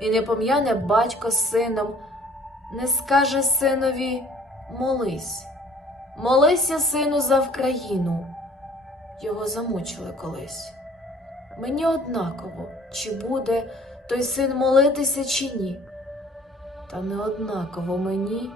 і не пом'яне батько з сином, не скаже синові молись, молися, сину, за Вкраїну. Його замучили колись. Мені однаково, чи буде той син молитися, чи ні. Та не однаково мені,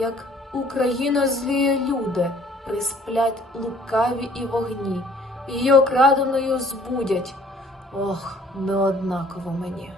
як Україно зліє люди, присплять лукаві і вогні, її окраденою збудять. Ох, не однаково мені.